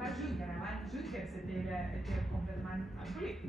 pas Juncker, avant Juncker, c'était était complètement alcoolique.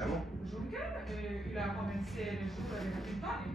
Ah bon? Juncker, euh, il a commencé le jour avec une tonic.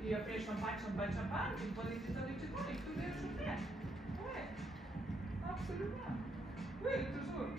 Il a fait champagne, champagne, champagne, il prenait des toniques de tonic tous les jours. Oui, absolument. Oui, toujours.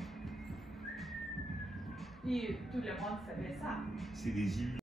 Et tout le monde savait ça. C'est des illusions.